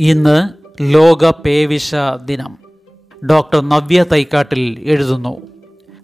ഇന്ന് ലോക പേവിഷ ദിനം ഡോക്ടർ നവ്യ തൈക്കാട്ടിൽ എഴുതുന്നു.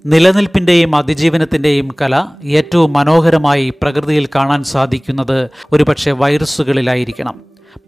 നിലനിൽപ്പിന്റെയും അതിജീവനത്തിന്റെയും കല ഏറ്റവും മനോഹരമായി പ്രകൃതിയിൽ കാണാൻ സാധിക്കുന്നത് ഒരുപക്ഷെ വൈറസുകളിലായിരിക്കണം.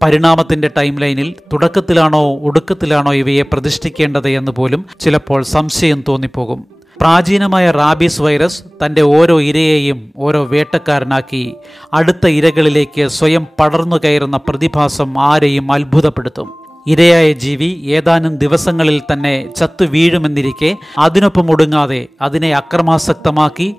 പരിണാമത്തിന്റെ ടൈം ലൈനിൽ തുടക്കത്തിലാണോ ഒടുക്കത്തിലാണോ ഇവയെ പ്രതിഷ്ഠിക്കേണ്ടത് എന്ന് പോലും ചിലപ്പോൾ സംശയം തോന്നിപ്പോകും. പ്രാചീനമായ റാബീസ് വൈറസ് തന്റെ ഓരോ ഇരയെയും ഓരോ വേട്ടക്കാരനാക്കി അടുത്ത ഇരകളിലേക്ക് സ്വയം പടർന്നു കയറുന്ന പ്രതിഭാസം ആരെയും അത്ഭുതപ്പെടുത്തും. ഇരയായ ജീവി ഏതാനും ദിവസങ്ങളിൽ തന്നെ ചത്തു വീഴുമെന്നിരിക്കെ അതിനൊപ്പം ഒടുങ്ങാതെ അതിനെ അക്രമാസക്തമാക്കി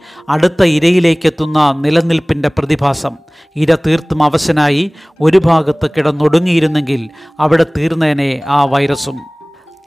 അടുത്ത ഇരയിലേക്കെത്തുന്ന നിലനിൽപ്പിന്റെ പ്രതിഭാസം ഇര തീർത്തും അവശനായി ഒരു ഭാഗത്ത് കിടന്നൊടുങ്ങിയിരുന്നെങ്കിൽ അവിടെ തീർന്നേനെ ആ വൈറസും.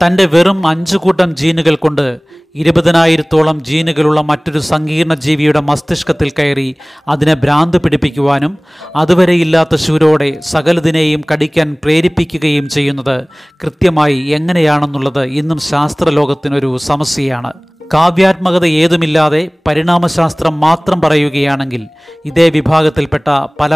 തന്റെ വെറും അഞ്ചു കൂട്ടം ജീനുകൾ കൊണ്ട് ഇരുപതിനായിരത്തോളം ജീനുകളുള്ള മറ്റൊരു സങ്കീർണ ജീവിയുടെ മസ്തിഷ്കത്തിൽ കയറി അതിനെ ഭ്രാന്ത് പിടിപ്പിക്കുവാനും അതുവരെ ഇല്ലാത്ത ശൂരോടെ സകലതിനെയും കടിക്കാൻ പ്രേരിപ്പിക്കുകയും ചെയ്യുന്നത് കൃത്യമായി എങ്ങനെയാണെന്നുള്ളത് ഇന്നും ശാസ്ത്രലോകത്തിനൊരു സമസ്യയാണ്. കാവ്യാത്മകത ഏതുമില്ലാതെ പരിണാമശാസ്ത്രം മാത്രം പറയുകയാണെങ്കിൽ ഇതേ വിഭാഗത്തിൽപ്പെട്ട പല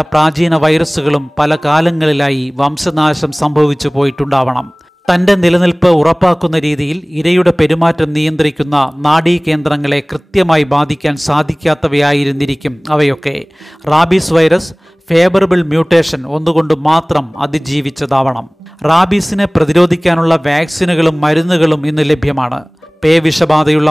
പ്രാചീന വൈറസുകളും പല കാലങ്ങളിലായി വംശനാശം സംഭവിച്ചു പോയിട്ടുണ്ടാവണം. തന്റെ നിലനിൽപ്പ് ഉറപ്പാക്കുന്ന രീതിയിൽ ഇരയുടെ പെരുമാറ്റം നിയന്ത്രിക്കുന്ന നാഡീകേന്ദ്രങ്ങളെ കൃത്യമായി ബാധിക്കാൻ സാധിക്കാത്തവയായിരുന്നിരിക്കും അവയൊക്കെ. റാബീസ് വൈറസ് ഫേവറബിൾ മ്യൂട്ടേഷൻ ഒന്നുകൊണ്ട് മാത്രം അതിജീവിച്ചതാവണം. റാബീസിനെ പ്രതിരോധിക്കാനുള്ള വാക്സിനുകളും മരുന്നുകളും ഇന്ന് ലഭ്യമാണ്. പേ വിഷബാധയുള്ള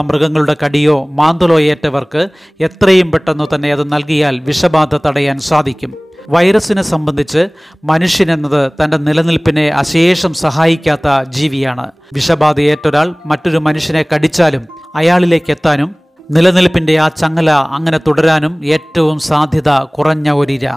മൃഗങ്ങളുടെ കടിയോ മാന്തലോ ഏറ്റവർക്ക് എത്രയും പെട്ടെന്ന് തന്നെ അത് നൽകിയാൽ വിഷബാധ തടയാൻ സാധിക്കും. വൈറസിനെ സംബന്ധിച്ച് മനുഷ്യൻ എന്നത് തന്റെ നിലനിൽപ്പിനെ അശേഷം സഹായിക്കാത്ത ജീവിയാണ്. വിഷബാധയേറ്റൊരാൾ മറ്റൊരു മനുഷ്യനെ കടിച്ചാലും അയാളിലേക്ക് എത്താനും നിലനിൽപ്പിന്റെ ആ ചങ്ങല അങ്ങനെ തുടരാനും ഏറ്റവും സാധ്യത കുറഞ്ഞ ഒരിര.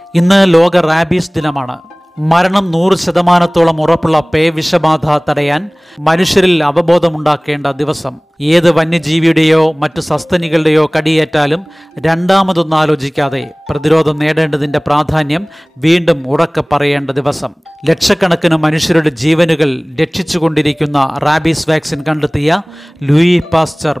ഇന്ന് ലോക റാബീസ് ദിനമാണ്. മരണം നൂറ് ശതമാനത്തോളം ഉറപ്പുള്ള പേ വിഷബാധ തടയാൻ മനുഷ്യരിൽ അവബോധമുണ്ടാക്കേണ്ട ദിവസം. ഏത് വന്യജീവിയുടെയോ മറ്റു സസ്തനികളുടെയോ കടിയേറ്റാലും രണ്ടാമതൊന്നും ആലോചിക്കാതെ പ്രതിരോധം നേടേണ്ടതിന്റെ പ്രാധാന്യം വീണ്ടും ഉറക്കെ പറയേണ്ട ദിവസം. ലക്ഷക്കണക്കിന് മനുഷ്യരുടെ ജീവനുകൾ രക്ഷിച്ചുകൊണ്ടിരിക്കുന്ന റാബീസ് വാക്സിൻ കണ്ടെത്തിയ ലൂയി പാസ്റ്റർ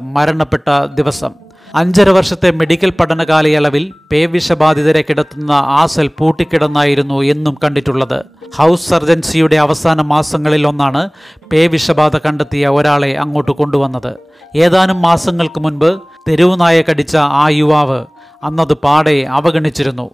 മരണപ്പെട്ട ദിവസം. അഞ്ചര വർഷത്തെ മെഡിക്കൽ പഠന കാലയളവിൽ പേവിഷബാധിതരെ കിടത്തുന്ന ആസൽ സെൽ പൂട്ടിക്കിടന്നായിരുന്നു എന്നും കണ്ടിട്ടുള്ളത്. ഹൗസ് സർജൻസിയുടെ അവസാന മാസങ്ങളിൽ ഒന്നാണ് പേവിഷബാധ കണ്ടെത്തിയ ഒരാളെ അങ്ങോട്ട് കൊണ്ടുവന്നത്. ഏതാനും മാസങ്ങൾക്ക് മുൻപ് തെരുവുനായ കടിച്ച ആ യുവാവ് അന്നത് പാടെ അവഗണിച്ചിരുന്നു.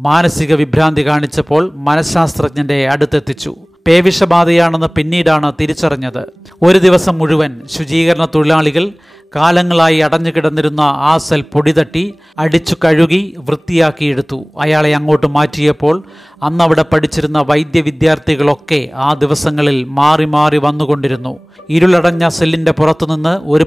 മാനസിക വിഭ്രാന്തി കാണിച്ചപ്പോൾ മനഃശാസ്ത്രജ്ഞന്റെ അടുത്തെത്തിച്ചു. പേവിഷബാധയാണെന്ന് പിന്നീടാണ് തിരിച്ചറിഞ്ഞത്. ഒരു ദിവസം മുഴുവൻ ശുചീകരണ തൊഴിലാളികൾ കാലങ്ങളായി അടഞ്ഞു കിടന്നിരുന്ന ആ സെൽ പൊടിതട്ടി അടിച്ചു കഴുകി വൃത്തിയാക്കിയെടുത്തു അയാളെ അങ്ങോട്ട് മാറ്റിയപ്പോൾ അന്ന് അവിടെ പഠിച്ചിരുന്ന വൈദ്യ വിദ്യാർത്ഥികളൊക്കെ ആ ദിവസങ്ങളിൽ മാറി മാറി വന്നുകൊണ്ടിരുന്നു. ഇരുളടഞ്ഞ സെല്ലിന്റെ പുറത്തുനിന്ന് ഒരു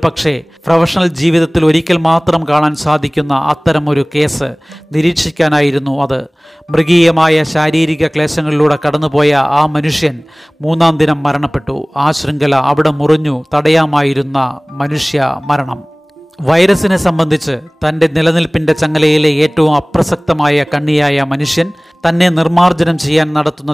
പക്ഷേ പ്രൊഫഷണൽ ജീവിതത്തിൽ ഒരിക്കൽ മാത്രം കാണാൻ സാധിക്കുന്ന അത്തരം ഒരു കേസ് നിരീക്ഷിക്കാനായിരുന്നു അത്. മൃഗീയമായ ശാരീരിക ക്ലേശങ്ങളിലൂടെ കടന്നുപോയ ആ മനുഷ്യൻ മൂന്നാം ദിനം മരണപ്പെട്ടു. ആ ശൃംഖല അവിടെ മുറിഞ്ഞു തടയാമായിരുന്ന മനുഷ്യ മരണം. വൈറസിനെ സംബന്ധിച്ച് തന്റെ നിലനിൽപ്പിന്റെ ചങ്ങലയിലെ ഏറ്റവും അപ്രസക്തമായ കണ്ണിയായ മനുഷ്യൻ തന്നെ നിർമ്മാർജനം ചെയ്യാൻ നടത്തുന്ന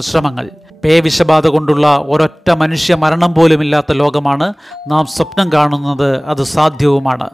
ശ്രമങ്ങൾ. പേവിഷബാധ കൊണ്ടുള്ള ഒരൊറ്റ മനുഷ്യ മരണം പോലുമില്ലാത്ത ലോകമാണ് നാം സ്വപ്നം കാണുന്നത്. അത് സാധ്യവുമാണ്.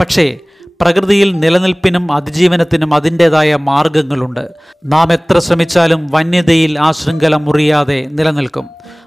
പക്ഷേ പ്രകൃതിയിൽ നിലനിൽപ്പിനും അതിജീവനത്തിനും അതിന്റെതായ മാർഗങ്ങളുണ്ട്. നാം എത്ര ശ്രമിച്ചാലും വന്യതയിൽ ആ ശൃംഖല മുറിയാതെ നിലനിൽക്കും.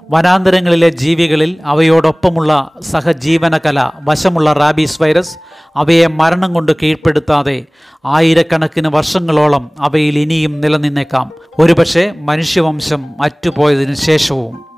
വനാന്തരങ്ങളിലെ ജീവികളിൽ അവയോടൊപ്പമുള്ള സഹജീവനകല വശമുള്ള റാബീസ് വൈറസ് അവയെ മരണം കൊണ്ട് കീഴ്പ്പെടുത്താതെ ആയിരക്കണക്കിന് വർഷങ്ങളോളം അവയിൽ ഇനിയും നിലനിന്നേക്കാം. ഒരുപക്ഷെ മനുഷ്യവംശം അറ്റുപോയതിനു ശേഷവും.